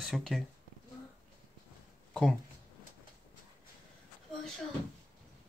חסיוקי. קום. עכשיו.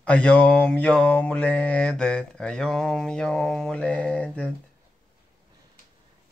היום יום הולדת, היום יום הולדת.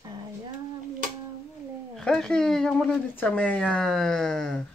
היום יום הולדת. חייכי, יום הולדת שמח.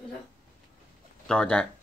תודה. תודה.